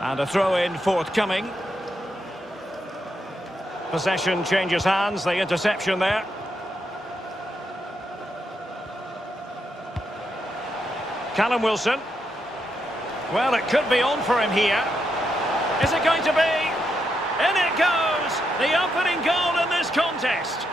And a throw-in forthcoming. Possession changes hands, the interception there. Callum Wilson. Well, it could be on for him here. Is it going to be? In it goes! The opening goal in this contest.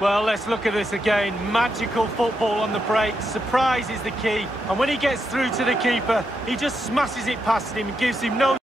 Well, let's look at this again. Magical football on the break. Surprise is the key. And when he gets through to the keeper, he just smashes it past him and gives him no